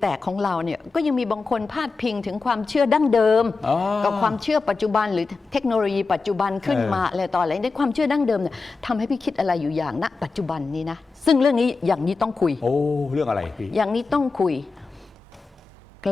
แตกของเราเนี่ยก็ยังมีบางคนพาดพิงถึงความเชื่อดั้งเดิม อ๋อ กับความเชื่อปัจจุบันหรือเทคโนโลยีปัจจุบันขึ้นเออมาอะไรต่ออะไรในความเชื่อดั้งเดิมเนี่ยทำให้พี่คิดอะไรอยู่อย่างณปัจจุบันนี้นะซึ่งเรื่องนี้อย่างนี้ต้องคุย โอ้ เรื่องอะไรพี่ อย่างนี้ต้องคุย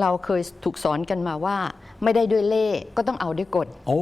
เราเคยถูกสอนกันมาว่า ไม่ได้ด้วยเล่ห์ก็ต้องเอาด้วยกฎโอ้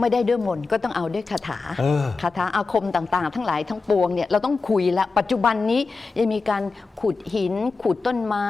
ไม่ได้ด้วยมนต์ก็ต้องเอาด้วยคาถาเออ คาถาอาคมต่างๆ ทั้งหลายทั้งปวงเนี่ยเราต้องคุยละปัจจุบันนี้ยังมีการขุดหิน ขุดต้นไม้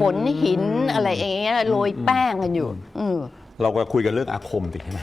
ฝนหินอะไรอย่างเงี้ยโรยแป้งกันอยู่อืม เราก็คุยกันเรื่องอาคมติใช่ไหม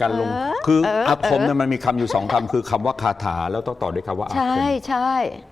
การลงเออคือเอออาคมเนี่ยมันมีคำอยู่สองคำคือคำว่าคาถาแล้วต้องต่อด้วยคำว่าอาคใช่มใช่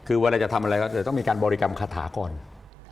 คือเวลาจะทำอะไรก็จะต้องมีการบริกรรมคาถาก่อน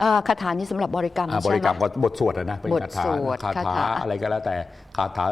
อ่าคาถานี้สำหรับบริกรรมอ่าบใช่ริไหกรรมมก็บทสวดอะนะเป็นบทคาถาสวดคาคาถาถา อะไรก็แล้วแต่คาถา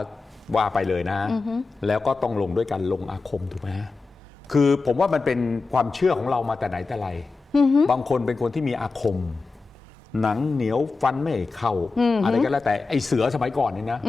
ว่าไปเลยนะ แล้วก็ต้องลงด้วยการลงอาคมถูกไหมคือผมว่ามันเป็นความเชื่อของเรามาแต่ไหนแต่ไร บางคนเป็นคนที่มีอาคม หนังเหนียวฟันไม่เข้าอะไรก็แล้วแต่ไอเสือสมัยก่อนนี่นะ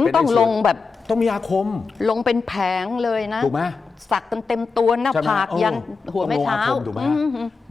เป็นต้องไเสืลงแบบต้องมีอาคม ลงเป็นแผงเลยนะถูกไหมสักกันเต็มตัวหน้าใช่ไหมผากเออยันหัวแม่ต้องลงเท้าอาคมถูกไหมฮะ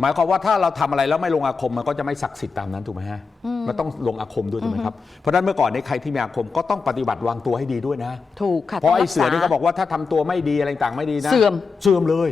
หมายความว่าถ้าเราทำอะไรแล้วไม่ลงอาคมมันก็จะไม่ศักดิ์สิทธิ์ตามนั้นถูกไหมฮะมันต้องลงอาคมด้วยถูกไหมครับเพราะฉะนั้นเมื่อก่อนในใครที่มีอาคมก็ต้องปฏิบัติวางตัวให้ดีด้วยนะ ถูกค่ะเพราะต้งไอ้กษเสือนี่ก็บอกว่าถ้าทำตัวไม่ดีอะไรต่างไม่ดีนะเสื่อม เสื่อมเลย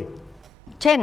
เช่น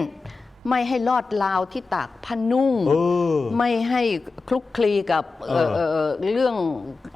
ไม่ให้ลอดราวที่ตากผ้านุ่ง เออ ไม่ให้คลุกคลีกับเอ่อเออเอ่อเรื่อง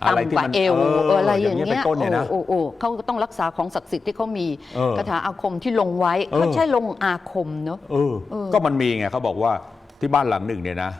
อะไรที่ต่ำกว่ามันเอวเออเอออะไรอย่างอย่างเงี้เงี้ยยเป็นต้นเนี่ยนะโอ้โอ้โอ้เขาก็ต้องรักษาของศักดิ์สิทธิ์ที่เขามีเออคาถาอาคมที่ลงไว้เออ เขาใช้ลงอาคมเนอะเออ ก็มันมีไงเขาบอกว่าที่บ้านหลังหนึ่งเนี่ยนะ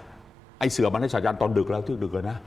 ไอ้เสือมันให้ฉายานตอนดึกแล้วที่ดึกเลยนะ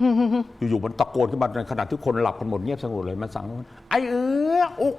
อยู่ๆมันตะโกนขึ้นมาในขณะที่คนหลับกันหมดเงียบสงบเลยมันสั่งว่าไอ้เอืออุก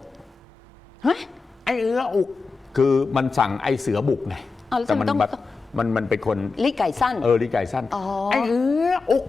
เฮ้ย ไอ้เอืออุก คือมันสั่งไอ้เสือบุกไง อ้าวแล้วแต่มันทำไมต้องแบบมันมันเป็นคนลิไก่สั้น เออลิไก่สั้นอ๋อ ไอ้เอืออุก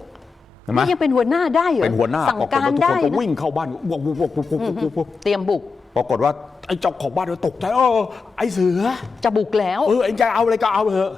เห็นไหมนี่ยังเป็นหัวหน้าได้เหรอเป็นหัวหน้าสั่งปรากฏการว่าทุกได้คนก็นะวิ่งเข้าบ้านวุบวุบวุบวุบวุบวุบวุบเตรียมบุกปรากฏว่าไอ้เจ้าของบ้านก็ตกใจเออไอ้เสือ จะบุกแล้ว เออไอ้จะเอาอะไรก็เอาเถอะ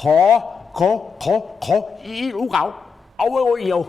ขอ ขอ ขอ ขอ อีอีลูกเก๋าเอาไว้โอเอียว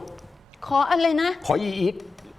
ขออะไรนะ ขออีอีท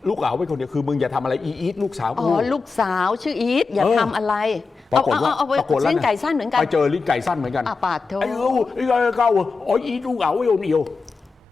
ลูกเก๋าไว้คนเดียวคือมึงอย่าทำอะไรอีอีทลูกสาวอ๋กู อลูกสาวชื่ออีทอย่าเออ ทำอะไร ปรากฏว่าเอาเอาปราเอากฏแล้วเส้นไก่สั้นเหมือนกันไปเจอลิ้นไก่สั้นเหมือนกันอะปาดโถไอ้เออไอ้เก้าอ๋ออีทลูกเก๋าไว้โอเอียว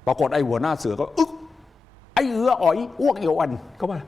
ปรากฏไอ้หัวหน้าเสือก็อึ๊กไอ้เอืออ๋อยอ้วกเอียวอันเข้ามา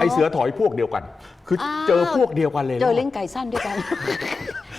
ไอ้เสือถอยพวกเดียวกัน คืออาวเจอพวกเดียวกันเลย เจอลิ้นไก่สั้นด้วยกัน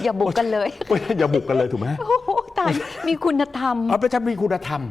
อย่าบุกกันเลยเว้ยอย่าบุกกันเลยถูกไหมโอ้โหตายมีคุณธรรมเอาไปทำมีคุณธรรม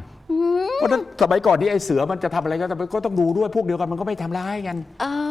เพราะฉะนั้นสมัยก่อนที่ไอ้เสือมันจะทำอะไรก็ต้องก็ต้องดูด้วยพวกเดียวกันมันก็ไม่ทำร้ายกันเออ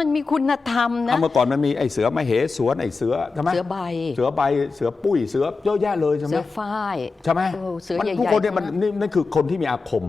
มันมีคุณธรรมนะ เอาเมื่อก่อนมันมีไอ้เสือมาเหสวนไอ้เสือใช่ไหมเสือใบ เสือใบเสือปุ้ยเสือเยอะแยะเลยใช่ไหมเสือฝ้ายใช่ไหมเออเสือมันใหญ่ๆทุกคนเนี่ยมันทั้ง นี่นั่นคือคนที่มีอาคม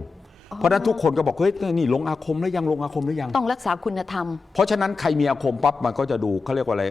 เพราะฉะนั้นทุกคนก็บอกเฮ้ยนี่ลงอาคมหรือยังลงอาคมหรือยัง ต้องรักษาคุณธรรม เพราะฉะนั้นใครมีอาคมปั๊บมันก็จะดูเขาเรียกว่าอะไร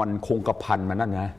มันคงกระพันมันนั่นนะ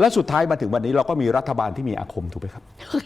และสุดท้ายมาถึงวันนี้เราก็มีรัฐบาลที่มีอาคมถูกไหมครับ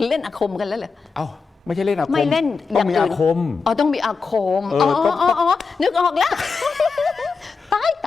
เล่นอาคมกันแล้วเหรอ เอ้าไม่ใช่เล่นอาคมไม่เล่นอต้อย่างงมีอื่อานคม อ๋อ ต้องมีอาคม เออ๋ออต้อง อ๋ออ๋อนึกออกแล้ว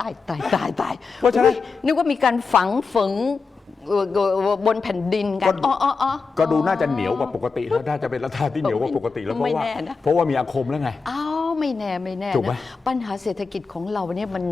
ตายตายตายตายตายเพราะฉะนั้นอุ๊ยนึกว่ามีการฝังฝงเอ่อเอ่อบนแผ่นดินกันก็อ๋ออ๋ออ๋อ ก็ดูน่าจะเหนียวกว่าปกติแล้วน่าจะเป็นรัฐบาลที่เหนียวกว่าปกติแล้วเพไม่ราะว่าแน่นะ เพราะว่ามีอาคมแล้วไง อ้าวไม่แน่ไม่แน่ถูกไหม นะปัญหาเศรษฐกิจของเราเนี่ยมัน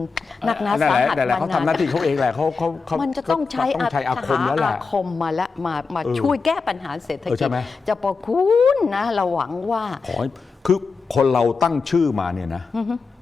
หนักหนานั่นสาแหละหัสนั่นแหละเขามทำหน้าที่เขาเองแหละเขาเขาเขามันจะต้องใช้ต้องใช้อาคมแล้วแหละอาคมมาและมามาเออช่วยแก้ปัญหาเศรษฐเออกิใช่จไหม จะประคุณนะเราหวังว่า ขอให้คือคนเราตั้งชื่อมาเนี่ยนะ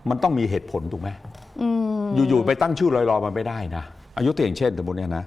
มันต้องมีเหตุผลถูกไหม อยู่ๆไปตั้งชื่อลอยๆมันไม่ได้นะอายุตัวอย่างเช่นสมมติเนี่ยนะ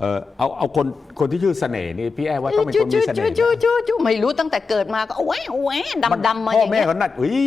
เออเอาเอาคนคนที่ชื่อเสน่ห์นี่พี่แอร์ว่าต้องเป็นคนมีเสน่ห์จู้นะจู้จู้ไม่รู้ตั้งแต่เกิดมาก็โอ้ยโอ้ยมันดำดำๆมาพ่ออย่างแม่เงี้ยเขานัดอุ้ย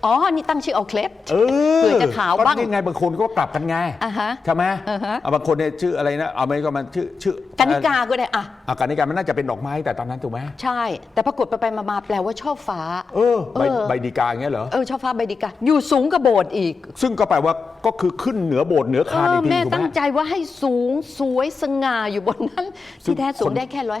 อ๋อ นี่ตั้งชื่อเอาเคล็ด เออเผื่อจะขาวบ้าง ก็นี่ไงบางคนก็กลับกันไงอ่าฮะ ใช่ไหมอ่าฮะ เอาบางคนเนี่ยชื่ออะไรนะเอาไม่ก็มันชื่อชื่อกนิกาก็ได้อะอาการนิการมันน่าจะเป็นดอกไม้แต่ตอนนั้นถูกไหมใช่ แต่ปรากฏไปไปๆมาๆแปลว่าชอบฟ้า เออใบเออ ใบดีกาอย่างเงี้ยเหรอเออชอบฟ้าใบดิกาอยู่สูงกระโบสถ์อีกซึ่งก็แปลว่าก็คือขึ้นเหนือโบสถ์เหนือเอคานออีกทีแม่ถูกไหมตั้งใจว่าให้สูงสวยสง่าอยู่บนนั้นซึ่งที่แท้สูคงนได้แค่ร้อย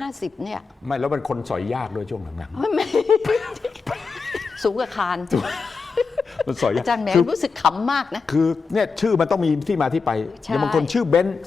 ห้าสิบเนี่ย ไม่แล้วมันคนสอยยากด้วยช่วงหลังไม่ สูงกว่าคานๆมันสอยยากอาจารย์แหมคือรู้สึกขำมากนะ คือเนี่ยชื่อมันต้องมีที่มาที่ไปใช่ อย่างบางคนชื่อเบนซ์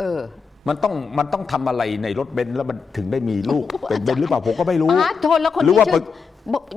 เออมันต้องมันต้องทำอะไรในรถเบนซ์แล้วมันถึงได้มีลูกเป็นเบนซ์หรือเปล่าผมก็ไม่รู้อาโทษแล้วคนหรือที่ว่าชื่อ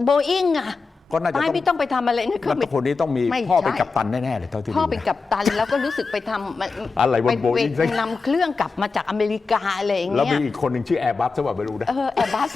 โบอิงอะ ก็น่าจะตายต้องไม่ต้องไปทำอะไรนะแล้วคนนี้ต้องมีไม่พ่อเป็นใช่กัปตันแน่ๆเลยเท่าที่พ่อดูเป็นนะกัปตันแล้วก็รู้สึกไปทำมันอะไรบนไป Boeing ไปนำเครื่องกลับมาจากอเมริกาอะไรอย่างแล้วเงี้มียอีกคนหนึ่งชื่อแอร์บัฟใช่ป่ะไม่รู้นะเออแอร์บัส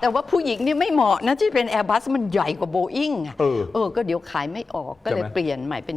แต่ว่าผู้หญิงนี่ไม่เหมาะนะที่เป็นแอร์บัสมันใหญ่กว่าโบอิงอะเออเออก็เดี๋ยวขายไม่ออกก็เลยใช่ไหมเปลี่ยนใหม่เป็น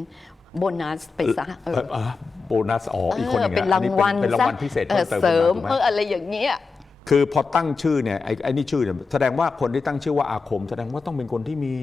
โบนัสไปซะเออเออโบนัสอ๋ออีกคนหเอนึองเป็นนะรางวัลอันนี้เป็นรางวัลซะพิเศษเอเพิ่อมเติมเสริมขึ้นมาถูกไหมเอออะไรอย่างเงี้ย คือพอตั้งชื่อเนี่ยไอ้ไอ้นี่ชื่อเนี่ยแสดงว่าคนที่ตั้งชื่อว่าอาคม แสดงว่าต้องเป็นคนที่มี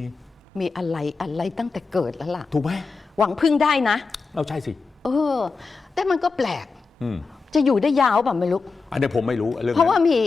มีอะไรอะไรตั้งแต่เกิดแล้วล่ะ ถูกไหมหวังพึ่งได้นะ เราใช่สิ เออ แต่มันก็แปลก อืมจะอยู่ได้ยาวป่ะไม่รู้ อันนี้ผมไม่รู้เรื่องเพราะว่านั้นมี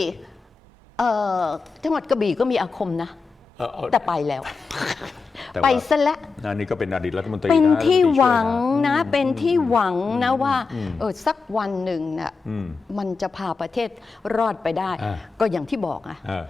เอ่อจังหวัดกระบี่ก็มีอาคมนะ เออเออแต่ไปแล้วแต่ว่า ไปซะแล้วอันนี้ก็เป็นอดีตรัฐมนตรีเป็นนะที่รัฐมนตรีหช่ยวังนะนะเป็นที่หวังนะว่าอืมเออสักวันหนึ่งน่ะอืมมันจะพาประเทศรอดไปได้อ่าก็อย่างที่บอกอะเออ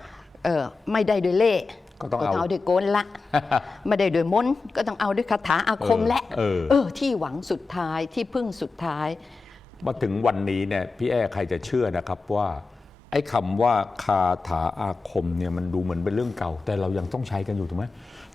เออไม่ได้ด้วยเล่ก็ต้องเอาเอาด้วยโกนละ ไม่ได้ด้วยมนต์ก็ต้องเอาด้วยคาถาอาคมและเออเออที่หวังสุดท้ายที่พึ่งสุดท้ายมาถึงวันนี้เนี่ยพี่แอ้ใครจะเชื่อนะครับว่า ไอ้คำว่าคาถาอาคมเนี่ยมันดูเหมือนเป็นเรื่องเก่า แต่เรายังต้องใช้กันอยู่ถูกไหม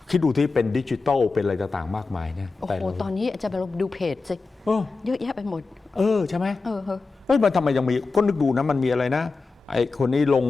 คิดดูที่เป็นดิจิตอลเป็นอะไรต่างๆมากมายเนี่ยโอ้แต่โห เราตอนนี้อาจารย์ไปดูเพจสิเออเยอะแยะไปหมด เออใช่ไหม เออเออเฮ้ยมันทำไมยังมีก็นึกดูนะมันมีอะไรนะ ไอ้คนนี้ลง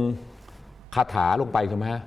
คาถาลงไปถูกไหมฮะ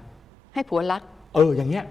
ให้ผัวรัก เอออย่างเงี้ย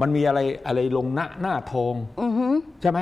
มันมีอะไรอะไรลงหน้าหน้าทองอือหือ ใช่ไหม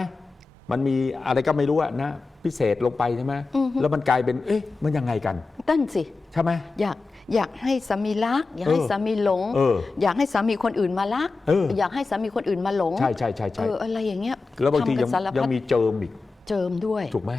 มันมีอะไรก็ไม่รู้อะนะพิเศษลงไปใช่ไหมแล้วมันกลายเป็นเอ๊ะมันยังไงกัน ตั้นสิ ใช่ไหม อยากอยากให้สามีรัก อยากให้เออสามีหลง เอออยากให้สามีคนอื่นมารัก เอออยากให้สามีคนอื่นมาหลงใช่ใช่ใช่เอใช่ออะไรอย่างเงี้ยแล้วบางทีทำกัยังนสารยังพัดมีเจิมอีก เจิมด้วย ถูกไหม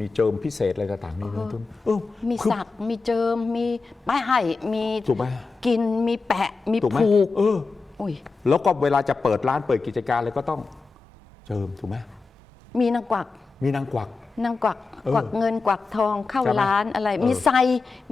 มีเจิมพิเศษอะไรต่างๆนี่นะทุนเออมีคือสักมีเจิมมีป้ายให้มีถูกไหมกินมีแปะมีถูกไหมผูกเออ อุ้ย แล้วก็เวลาจะเปิดร้านเปิดกิจการอะไรก็ต้อง เจิมถูกไหม มีนางกวักมีนางกวัก นางกวักเออกวักเงินกวักทองเข้าใช่ไหมร้านอะไร เออ มีไซ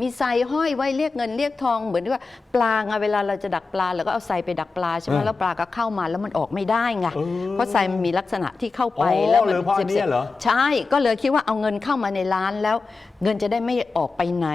มีไซห้อยไว้เรียกเงินเรียกทองเหมือนที่ว่าปลาไงเวลาเราจะดักปลาเราก็เอาไซไปดักปลาใช่ไหมเออแล้วปลาก็เข้ามาแล้วมันออกไม่ได้ไง เออเพราะไซมันมีลักษณะที่เข้าไปอ๋อแล้วมัเหรอเพราะอันเนี้ยเหรอ ใช่ก็เลยคิดว่าเอาเงินเข้ามาในร้านแล้ว เงินจะได้ไม่ออกไปไหน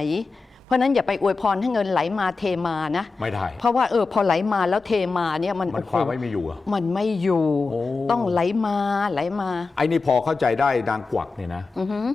เพราะฉะนั้นอย่าไปอวยพรให้เงินไหลมาเทมานะ ไม่ได้ เพราะว่าเออพอไหลมาแล้วเทมาเนี่ยมันมันโอ้โหความไม่มีอยู่อะมันไม่อยู่ โอ้ ต้องไหลมาไหลมา ไอ้นี่พอเข้าใจได้นางกวักเนี่ยนะ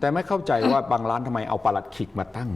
แต่ไม่เข้าใจว่าบางร้านทำไมเอาปลัดขิกมาตั้ง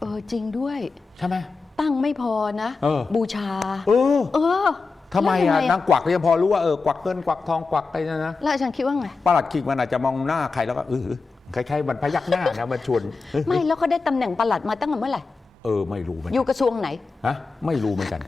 เออจริงด้วย ใช่ไหม ตั้งไม่พอนะ เออ บูชา เออเออทำไมแล้วอะยังงนางกวักเนี่ยพอรู้ว่าเออ กวักเงินกวักทองกวักอะไรนะนะ แล้วอาจารย์คิดว่าไง ปลัดขิกมันอาจจะมองหน้าใครแล้วก็เออ คล้ายๆมันพยักหน้านะมันชวนเออไม่แล้วเขาได้ตำแหน่งปลัดมาตั้งแต่เมื่อไหร่เออไม่รู้เหมือนอกันยู่กระทรวงไหนฮะไม่รู้เหมือนกัน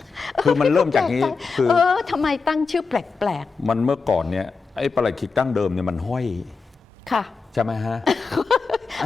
คือมันเริ่มจากนี้แปลใจคือ เออทำไมตั้งชื่อแปลกมันเมื่อก่อนเนี่ยไอ้ปลัดขิกตั้งเดิมเนี่ยมันห้อย ๆค่ะ ใช่ไหมฮะ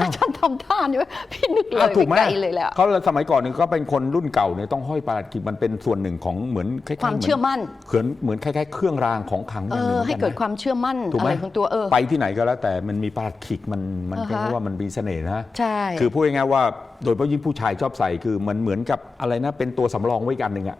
อาจารย์ทำท่านี่ว่าพี่นึกเลอ้าวยถูกไหมไปไกลเลยแหละเขาสมัยก่อนเนี่ยก็เป็นคนรุ่นเก่าเนี่ยต้องห้อยปลัดขิกมันเป็นส่วนหนึ่งของเหมือนคล้ายๆความเชื่อมั่นเหมือนเหมือนคล้ายๆเครื่องรางของขลังอเอย่างหนึ่งอมือนให้นนะเกิดความเชื่อมั่นถูกอะไหมไรของตัวเออไปที่ไหนก็แล้วแต่มันมีปลัดขิกมันมันอ่าฮะก็เรียกว่ามันมีเสน่ห์นะใช่คือพูดง่ายๆว่า โดยเฉพาะยิ่งผู้ชายชอบใส่คือมันเหมือนกับอะไรนะ เป็นตัวสำรองไว้กันหนึ่งอะ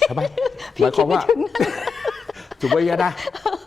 ใช่ไหมหมายความว่าถูกไหมยะนะ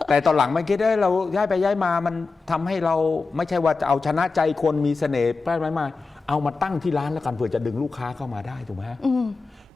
แต่ตอนหลังมันคิดได้เราย้ายไปย้ายมามันทำให้เราไม่ใช่ว่าจะเอาชนะใจคนมีเสน่ห์แปลไม้มา เอามาตั้งที่ร้านแล้วกันเผื่อจะดึงลูกค้าเข้ามาได้ถูกไหมฮะอืม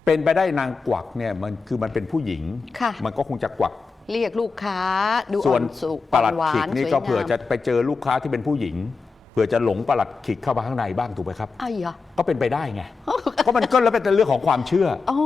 เป็นไปได้นางกวักเนี่ยมันคือมันเป็นผู้หญิง ค่ะ มันก็คงจะกวัก เรียกลูกค้าดูส่อ่วอนนสุขปลัดหวาขิกนนี่สวยก็งามเผื่อจะไปเจอลูกค้าที่เป็นผู้หญิงเผื่อจะหลงปลัดขิกเข้ามาข้างในบ้างถูกไหมครับ อ้ายเหรอก็เป็นไปได้ไง ก็มันก็แล้วเป็นเรื่องของความเชื่อ อ๋อ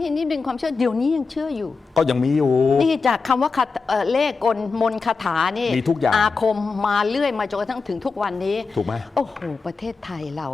นี่นี่เป็นความเชื่อเดี๋ยวนี้ยังเชื่ออยู่ ก็ยังมีอยู่ นี่จากคำว่าคาเอ่อเลขกลมนต์คาถานี่มีทุกอย่าง อาคมมาเรื่อยมาจนกระทั่งถึงทุกวันนี้ ถูกไหม โอ้โห ประเทศไทยเรา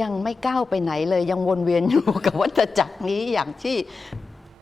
ยังไม่ก้าวไปไหนเลยยังวนเวียนอยู่ กับวัฏจักรนี้อย่างที่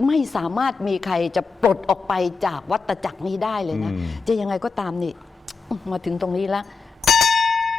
ไม่สามารถมีใครจะปลดออกไปจากวัฏจักรนี้ได้เลยนะ อืม จะยังไงก็ตามนี่อื้อมาถึงตรงนี้แล้ว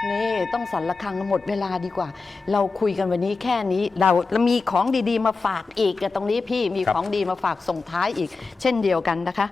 นี่ต้องสั่นระฆังหมดเวลาดีกว่า เราคุยกันวันนี้แค่นี้เราเรามีของดีๆ มาฝากอีกอะตรงนี้พี่มีครับของดีมาฝากส่งท้ายอีก เช่นเดียวกันนะคะ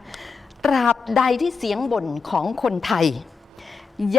ตราบใดที่เสียงบ่นของคนไทย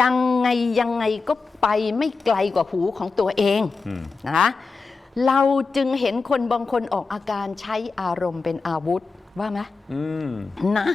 ยังไงยังไงก็ไปไม่ไกลกว่าหูของตัวเองอืมนะเราจึงเห็นคนบางคนออกอาการใช้อารมณ์เป็นอาวุธว่าไหมอืมนะ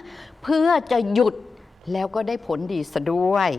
เพื่อจะหยุด แล้วก็ได้ผลดีซะด้วย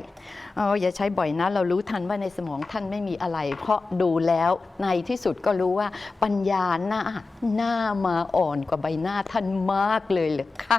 เอออย่าใช้บ่อยนะ เรารู้ทันว่าในสมองท่านไม่มีอะไร เพราะดูแล้วในที่สุดก็รู้ว่าปัญญาหน้าหน้ามาอ่อนกว่าใบหน้าท่านมากเลยเหรอคะ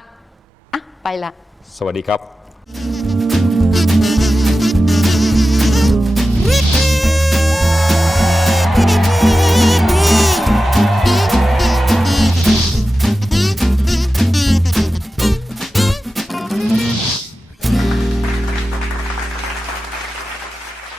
อะไปละ สวัสดีครับ「